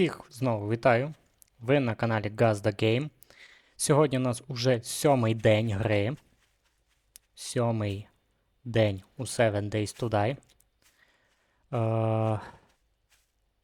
Всіх знову вітаю. Ви на каналі Gazda Game. Сьогодні у нас уже сьомий день гри. Сьомий день у 7 Days to Die. Е,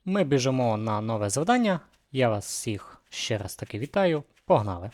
Ми біжимо на нове завдання. Я вас всіх ще раз таки вітаю. Погнали!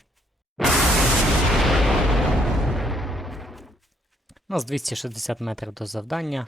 У нас 260 метрів до завдання.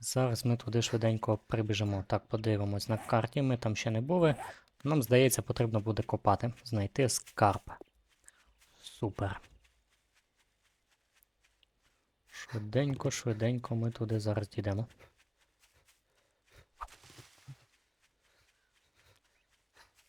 Зараз ми туди швиденько прибіжимо. Так, подивимось на карті. Ми там ще не були. Нам здається, потрібно буде копати, знайти скарб. Супер. Швиденько, швиденько ми туди зараз дійдемо.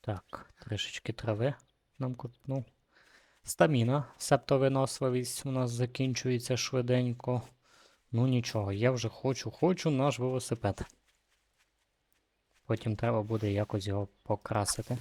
Так, трішечки трави нам кутнув. Стаміна, септовиносливість у нас закінчується швиденько. Ну нічого, я вже хочу, хочу наш велосипед. Потім треба буде якось його покрасити.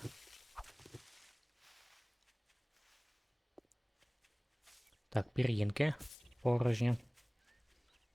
Так, пір'їнки порожні.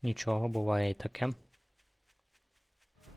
Нічого, буває і таке.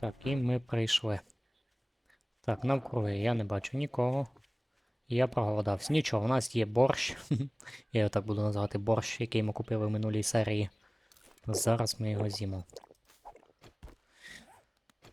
Так, і ми прийшли. Так, навкруги я не бачу нікого. Я проголодався. Нічого, у нас є борщ. я його так буду називати борщ, який ми купили в минулій серії. Зараз ми його з'їмо.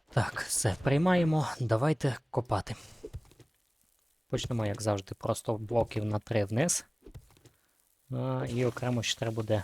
Так, все, приймаємо. Давайте копати. Почнемо, як завжди, просто блоків на 3 вниз. А, і окремо ще треба буде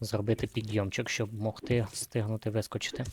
зробити підйомчик, щоб могти встигнути вискочити.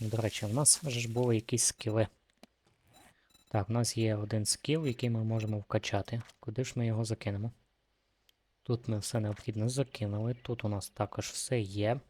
До речі, в нас вже ж були якісь скіли. Так, у нас є один скіл, який ми можемо вкачати. Куди ж ми його закинемо? Тут ми все необхідне закинули. Тут у нас також все є.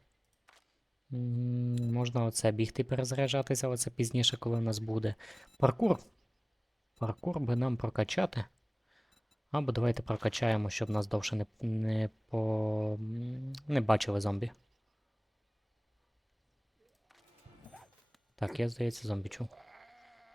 Можна оце бігти перезаряджатися, але це пізніше, коли у нас буде. Паркур. Паркур би нам прокачати. Або давайте прокачаємо, щоб нас довше не, не, по... не бачили зомбі. Так, я, здається, зомбі чув.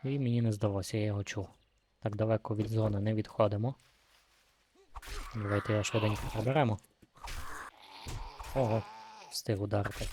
І мені не здалося, я його чув. Так далеко від зони не відходимо. Давайте його швиденько приберемо. Ого, встиг ударити.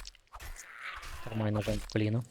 Тримай ножем в коліно.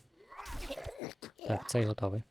Так, цей готовий.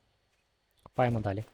Копаємо далі.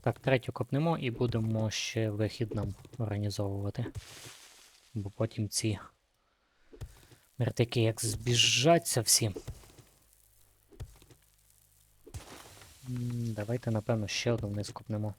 Так, третю копнемо і будемо ще вихід нам організовувати. Бо потім ці мертики як збіжаться всі. Давайте, напевно, ще одну вниз копнемо.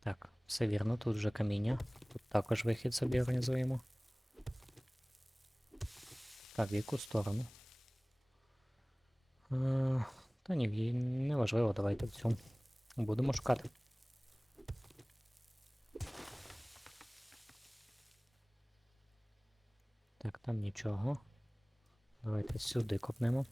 Так, все вірно, тут вже каміння. Тут також вихід собі організуємо. Так, в яку сторону? А, та ні, не важливо, давайте в цьому. Будемо шукати. Так, там нічого. Давайте сюди копнемо.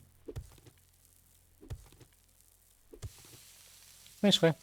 Знайшли.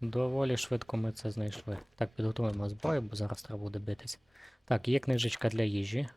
Доволі швидко ми це знайшли. Так, підготуємо зброю, бо зараз треба буде битись. Так, є книжечка для їжі.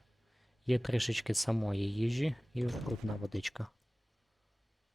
Є трішечки самої їжі і брудна водичка.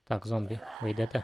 Так, зомбі, ви йдете?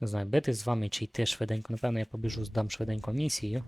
Не знаю, битись з вами чи йти швиденько. Напевно, я побіжу, здам швиденько місію.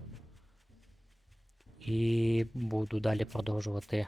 І буду далі продовжувати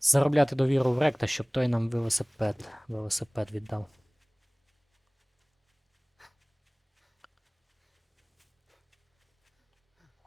заробляти довіру в ректа, щоб той нам велосипед, велосипед віддав.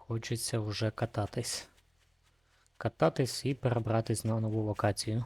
Хочеться вже кататись. Кататись і перебратись на нову локацію.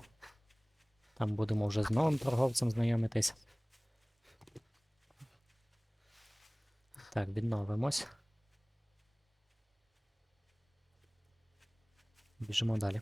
Там будемо вже з новим торговцем знайомитись. Так, відновимось. Біжимо далі.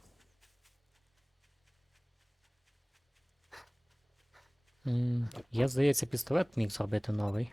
Я, здається, пістолет міг зробити новий.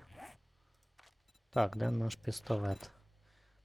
Так, де наш пістолет?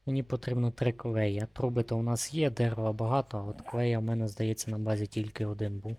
Мені потрібно три клея. Труби то у нас є, дерева багато, а от клея в мене, здається, на базі тільки один був.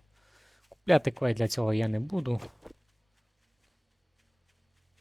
Купляти клей для цього я не буду.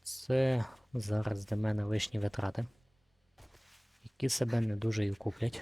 Це зараз для мене лишні витрати. Які себе не дуже і куплять.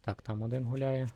Так, там один гуляє.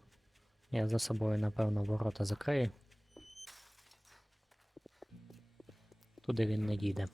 Я за собою, напевно, ворота закрию. Туди він не дійде.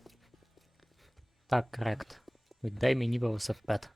Так, корект. Віддай мені велосипед.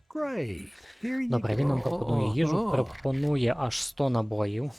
Добре, він нам пропонує їжу, пропонує аж 100 набоїв.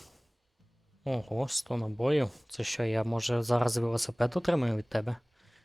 Ого, 100 набоїв. Це що, я може зараз велосипед отримаю від тебе?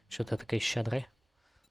Що ти такий щедрий?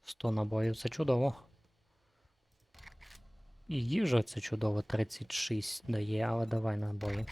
100 набоїв, це чудово. І їжа це чудово, 36 дає, але давай набої.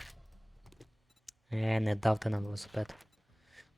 Е, не дав ти нам велосипед.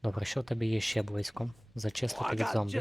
Добре, що в тебе є ще близько? Зачистити від зомбі.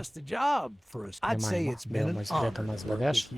Немає. Дивимось, де ти нас ведеш.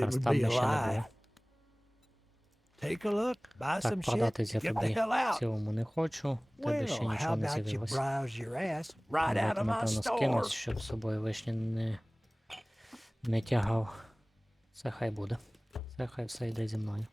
Зараз там ми ще не було. Так, продати тобі в цілому не хочу. Тебе ще нічого не з'явилось. Давайте, напевно, скинусь, щоб з собою лишнє не, не тягав. Це хай буде. Це хай все йде зі мною.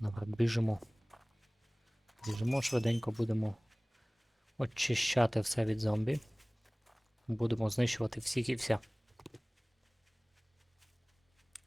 Добре, біжимо. Біжимо швиденько, будемо очищати все від зомбі. Будемо знищувати всіх і вся.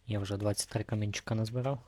Я вже 23 камінчика назбирав.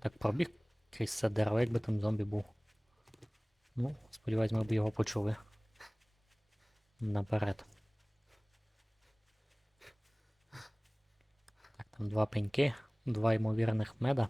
Так пробіг крізь це дерево, якби там зомбі був. Ну, сподіваюсь, ми б його почули. Наперед. Так, там два пеньки, два ймовірних меда.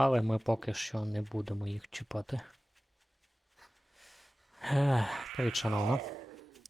Але ми поки що не будемо їх чіпати. Привіт, шановна.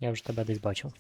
Я вже тебе десь бачив.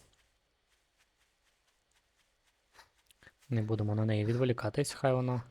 Не будемо на неї відволікатись, хай вона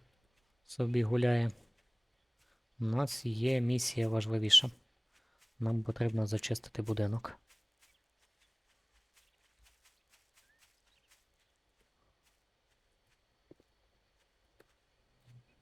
собі гуляє. У нас є місія важливіша. Нам потрібно зачистити будинок.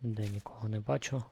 Де нікого не бачу.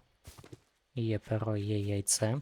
Є перо, є яйце.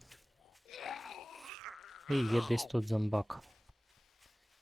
І є десь тут зомбак.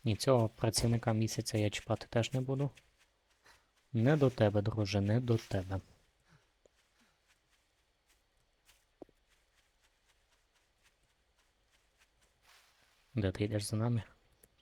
Ні, цього працівника місяця я чіпати теж не буду. Не до тебе, друже, не до тебе. Де ти йдеш за нами?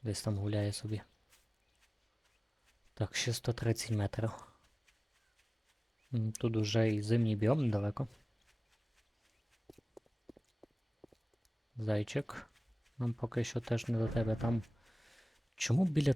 Десь там гуляє собі. Так, ще 130 метрів. Тут уже і зимній біом недалеко. Зайчик. Нам поки що теж не до тебе. Там. Чому біля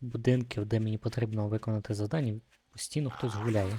будинків, де мені потрібно виконати завдання, постійно хтось гуляє?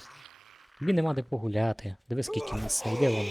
Тобі нема де погуляти. Диви, скільки місця. Йди вон.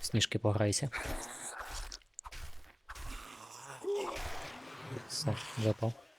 в Сніжки пограйся. Все, запав.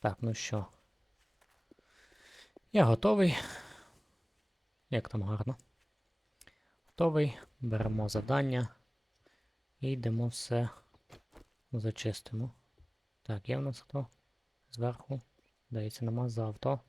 Так, ну що. Я готовий. Як там гарно. Готовий. Беремо завдання. І йдемо все зачистимо. Так, є в нас хто? Зверху. Дається нема за авто.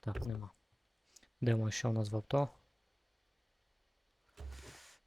Так, нема. Дивимося, що у нас в авто.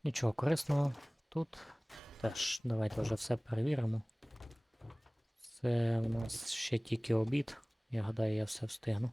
Нічого корисного. Тут теж давайте вже все перевіримо. Це у нас ще тільки обід. Я гадаю, я все встигну.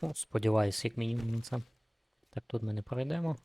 Ну, сподіваюсь, як мінімум це. Так, тут ми не пройдемо.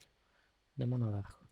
Йдемо наверх.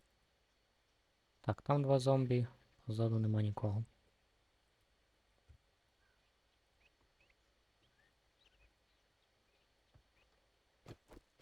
Так, там два зомбі, позаду нема нікого.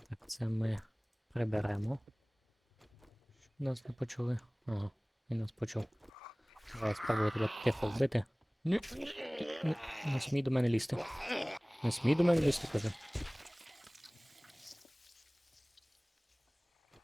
Так, це ми приберемо. Нас не почули. Ага, він нас почув. Давай спробую тебе тихо вбити. Ні, не смій до мене лізти. Не смій до мене лізти, каже.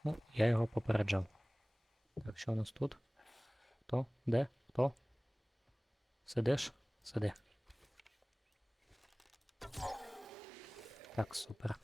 Ну, я його попереджав. Так, що у нас тут? Хто? Де? Хто? Сидиш? Сиди. Так, супер.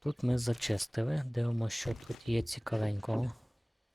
Тут ми зачистили. Дивимося, що тут є цікавенького.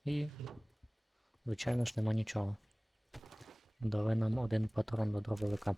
І, звичайно ж, нема нічого. Дали нам один патрон до дробовика.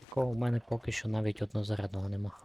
Такого в мене поки що навіть однозарядного нема.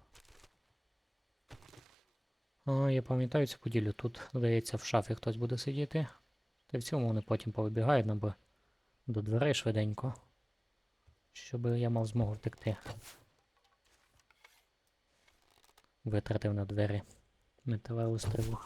А, я пам'ятаю цю поділю. Тут, здається, в шафі хтось буде сидіти. Та в цьому вони потім повибігають нам до дверей швиденько. Щоб я мав змогу втекти. Витратив на двері металеву стрілу.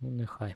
Ну, нехай.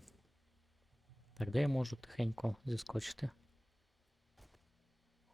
Так, де я можу тихенько зіскочити?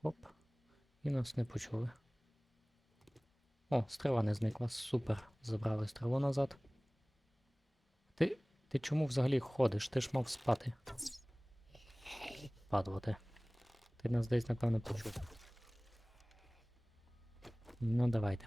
Хоп. І нас не почули. О, стріла не зникла. Супер. Забрали стрілу назад. Ти чому взагалі ходиш? Ти ж мав спати. Падло ти. Ти нас десь, напевно, почув. Ну, давайте.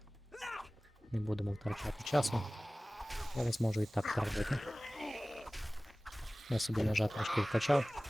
Не будемо втрачати часу. Зараз можу і так перебити. Я собі ножа трошки вкачав.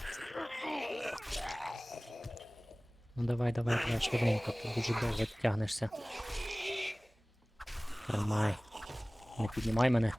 Ну давай, давай, давай, швиденько, ти дуже довго тягнешся. Тримай. Не піднімай мене.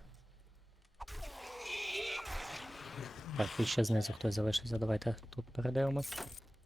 Так, і ще знизу хтось залишився. Давайте тут передивимось.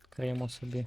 Відкриємо собі.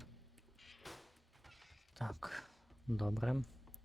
Так, добре.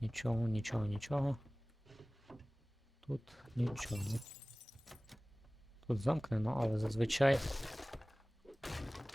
Нічого, нічого, нічого. Тут нічого. Тут замкнено, але зазвичай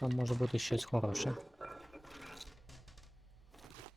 там може бути щось хороше.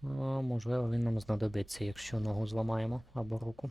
А, можливо, він нам знадобиться, якщо ногу зламаємо або руку.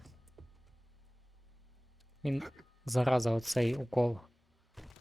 Він зараза оцей укол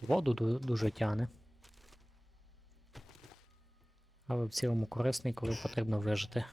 воду дуже тяне. Але в цілому корисний, коли потрібно вижити.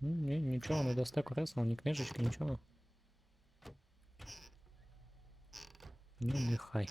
Ні, нічого не дасте корисного, ні книжечки, нічого. Ну, нехай.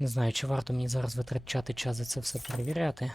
Не знаю, чи варто мені зараз витрачати час за це все перевіряти.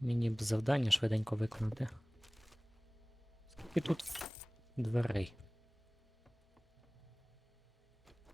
Мені б завдання швиденько виконати. Скільки тут дверей?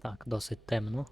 Так, досить темно.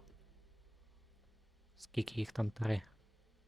Скільки їх там три?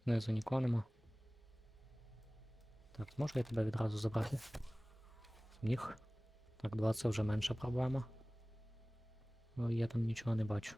Знизу нікого нема. Так, зможу я тебе відразу забрати? Зміг. Так, два це вже менша проблема. Але я там нічого не бачу.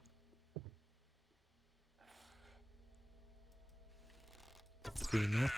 Спільно.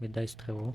Віддай стрілу.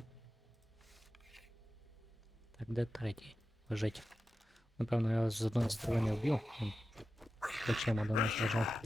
Так, де третій? Лежить. Напевно, я з одної не вб'ю. Плечима до нас лежав.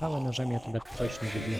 Але ножем я тебе точно відб'ю.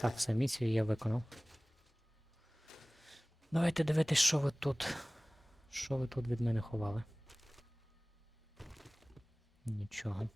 Так, все, місію я виконав. Давайте дивитись, що ви тут. Що ви тут від мене ховали. Нічого.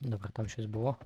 Добре, там щось було.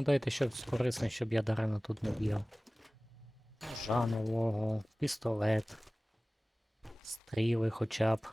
Ну дайте щось корисне, щоб я даремно тут не бігав. Ножа нового, пістолет. Стріли хоча б.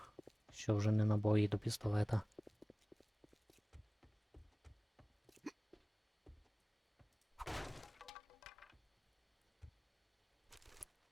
Що вже не набої до пістолета.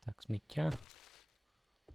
Так, сміття.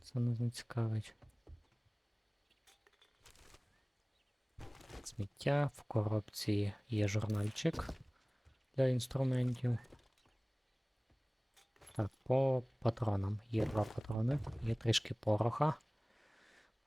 Це нас не цікавить. Сміття. В коробці є журнальчик для інструментів. Так, по патронам. Є два патрони, є трішки пороха.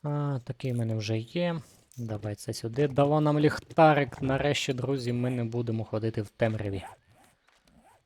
А, такий в мене вже є. Давай це сюди. Дало нам ліхтарик. Нарешті, друзі, ми не будемо ходити в темряві.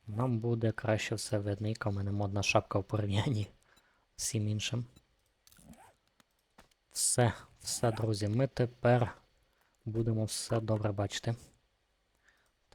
Нам буде краще все видно. Яка в мене модна шапка в порівнянні з всім іншим. Все, все, друзі, ми тепер будемо все добре бачити.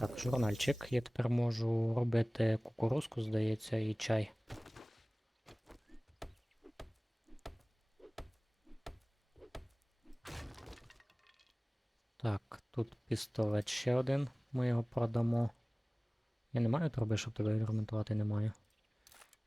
Так, журнальчик. Я тепер можу робити кукурузку, здається, і чай. Так, тут пістолет ще один. Ми його продамо. Я не маю труби, щоб тебе відремонтувати, не маю.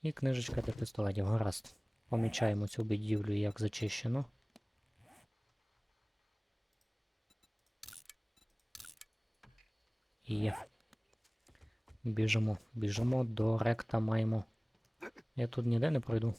І книжечка для пістолетів. Гаразд. Помічаємо цю будівлю як зачищено. Є. Біжимо, біжимо до ректа маємо. Я тут ніде не пройду.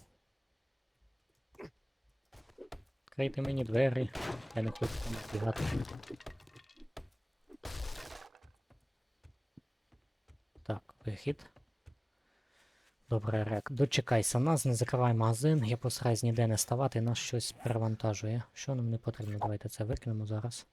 Відкрийте мені двері. Я не хочу там бігати. Так, вихід. Добре, рек. Дочекайся нас, не закривай магазин. Я постараюсь ніде не ставати, нас щось перевантажує. Що нам не потрібно? Давайте це викинемо зараз.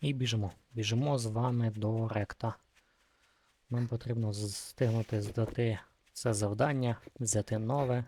І біжимо. Біжимо з вами до ректа. Нам потрібно встигнути здати це завдання, взяти нове.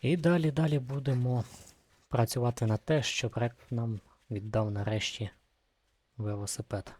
І далі далі будемо працювати на те, щоб рект нам віддав нарешті велосипед.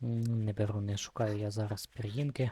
Не беру, не шукаю я зараз пір'їнки.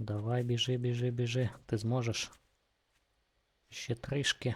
Давай, біжи, біжи, біжи. Ти зможеш. Ще трішки.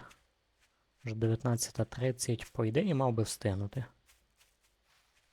Вже 19.30. По ідеї мав би встигнути.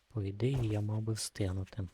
По ідеї, я мав би встигнути.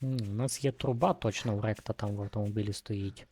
У нас є труба точно у ректа там в автомобілі стоїть.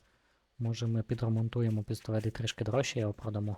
Може ми підремонтуємо пістолет і трішки дорожче його продамо.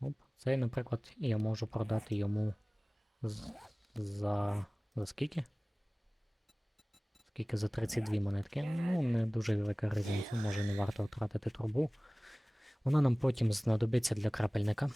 Оп, цей, наприклад, я можу продати йому за. За скільки? Скільки за 32 монетки? Ну, не дуже велика різниця, може не варто втратити трубу. Вона нам потім знадобиться для крапельника.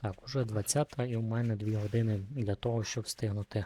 Так, уже 20 і у мене 2 години для того, щоб встигнути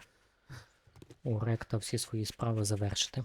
у ректа всі свої справи завершити.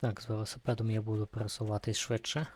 Так, з велосипедом я буду пересуватись швидше.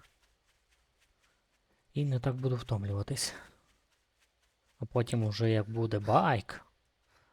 І не так буду втомлюватись. А потім уже як буде байк,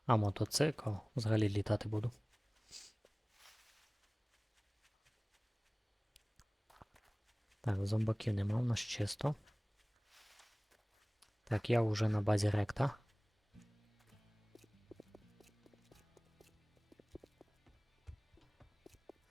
а мотоцикл, взагалі літати буду. Так, зомбаків нема, у нас чисто. Так, я вже на базі ректа.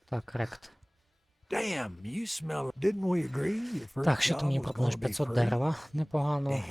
Так, рект. Так, що ти мені пропонуєш? 500 дерева. Непогано.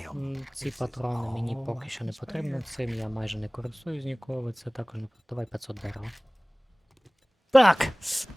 Ці патрони мені поки що не потрібно. Цим я майже не користуюсь ніколи. Це також не Давай 500 дерева. Так!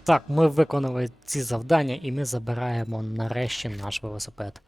Так, ми виконали ці завдання і ми забираємо нарешті наш велосипед.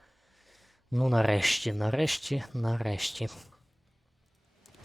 Ну, нарешті, нарешті, нарешті.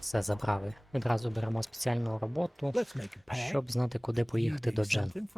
Все забрали. Відразу беремо спеціальну роботу, щоб знати, куди поїхати до Джен.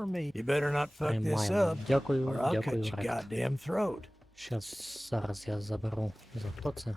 Приймаємо. Дякую, дякую, Рект. Щас зараз я заберу зато це.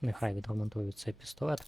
Нехай відремонтують цей пістолет.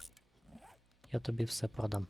Я тобі все продам.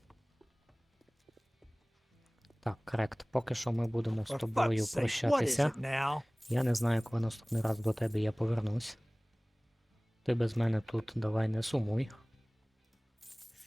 Так, корект. Поки що ми будемо з тобою прощатися. Я не знаю, коли наступний раз до тебе я повернусь. Ти без мене тут давай не сумуй.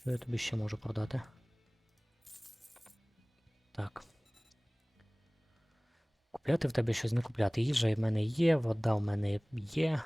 Що я тобі ще можу продати? Так. Купляти в тебе щось не купляти. Їжа в мене є, вода в мене є.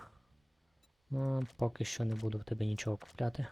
Ну, поки що не буду в тебе нічого купляти.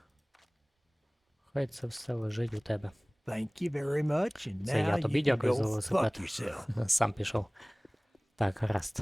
Хай це все лежить у тебе. Thank you very much, and Це я тобі дякую за велосипед. Сам пішов. Так, гаразд.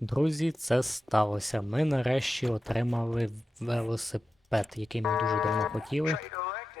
Друзі, це сталося. Ми нарешті отримали велосипед, який ми дуже давно хотіли.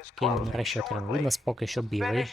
Який ми нарешті отримали. Він нас поки що білий.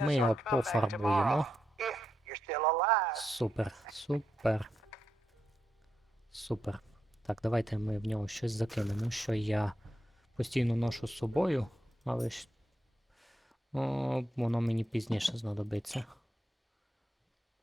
Ми його пофарбуємо. Супер, супер. Супер. Так, давайте ми в нього щось закинемо, що я постійно ношу з собою, але ж о, воно мені пізніше знадобиться.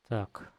Так.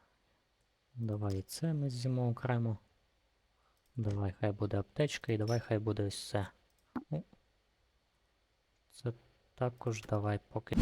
Давай це ми з'їмо окремо. Давай, хай буде аптечка і давай хай буде ось це. Це також давай поки.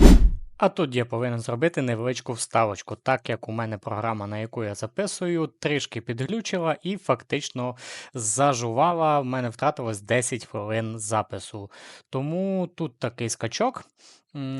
А тут я повинен зробити невеличку вставочку, так як у мене програма, на яку я записую, трішки підглючила і фактично зажувала. В мене втратилось 10 хвилин запису. Тому тут такий скачок.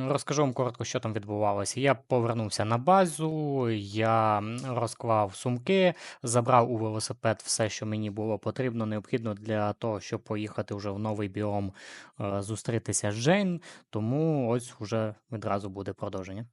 Розкажу вам коротко, що там відбувалося. Я повернувся на базу, я розклав сумки, забрав у велосипед все, що мені було потрібно, необхідно для того, щоб поїхати вже в новий біом, е, зустрітися з Джейн. Тому ось вже відразу буде продовження.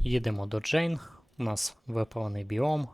Їдемо до Джейн. У нас виправлений біом.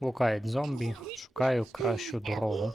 Лукають зомбі, шукаю кращу дорогу.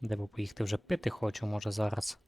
Де би поїхати вже пити хочу, може зараз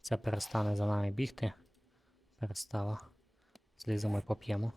це перестане за нами бігти. Перестала. Зліземо і поп'ємо.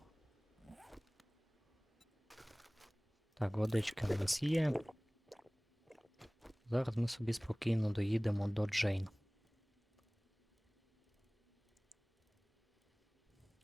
Так, водичка в нас є. Зараз ми собі спокійно доїдемо до Джейн.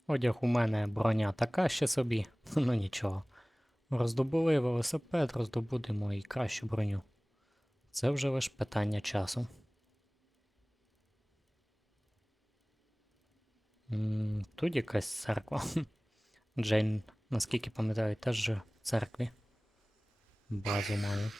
Одяг у мене броня така ще собі, ну нічого. Роздобули велосипед, роздобудемо і кращу броню. Це вже лише питання часу. Тут якась церква. Джейн, наскільки пам'ятаю, теж в церкві. Базу маю.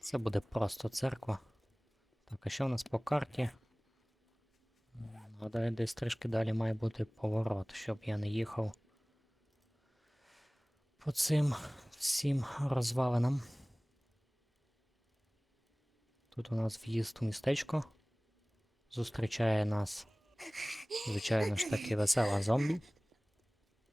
Це буде просто церква. Так, а що у нас по карті? Гадаю, десь трішки далі має бути поворот, щоб я не їхав по цим всім розвалинам. Тут у нас в'їзд у містечко. Зустрічає нас, Звичайно ж таки весела зомбі.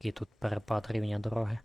І тут перепад рівня дороги.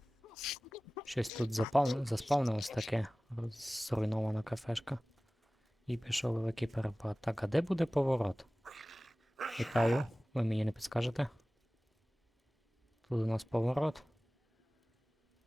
Щось тут заспавнилось таке зруйнована кафешка. І пішов великий перепад. Так, а де буде поворот? Вітаю, ви мені не підскажете? Тут у нас поворот.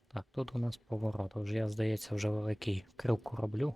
Так, тут у нас поворот. Уже я, здається, вже великий крилку роблю.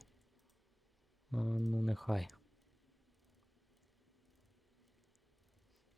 А, ну, нехай.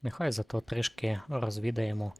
Нехай зато трішки розвідаємо,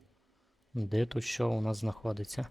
де тут що у нас знаходиться.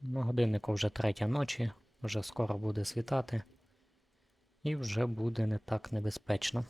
На годиннику вже третя ночі, вже скоро буде світати. І вже буде не так небезпечно.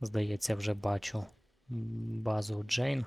Здається, вже бачу базу Джейн.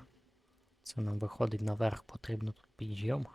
Це нам виходить наверх, потрібно тут підйом.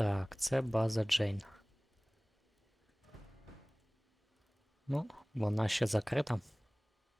Так, це база Джейн. Ну, вона ще закрита.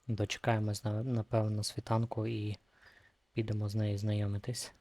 Дочекаємось, на- напевно, світанку і підемо з нею знайомитись.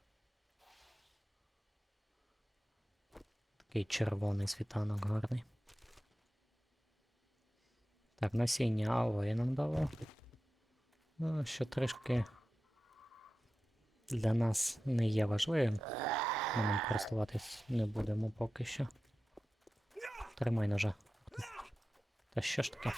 Такий червоний світанок гарний. Так, насіння алої нам дало. Ну, що трішки для нас не є важливим. Ми ним користуватись не будемо поки що. Тримай ножа. Та що ж таке?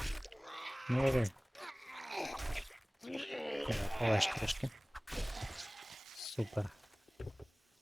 Ну лови. Полеж трішки. Супер.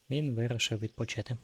Він вирішив відпочити.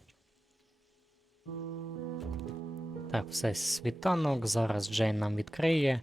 Так, все, світанок. Зараз Джейн нам відкриє.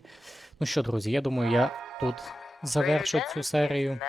Ну що, друзі, я думаю, я тут завершу цю серію.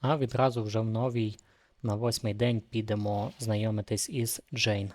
А відразу вже в новій на восьмий день підемо знайомитись із Джейн.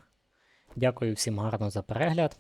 Дякую всім гарно за перегляд.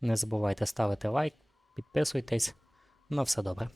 Не забувайте ставити лайк, підписуйтесь. На все добре.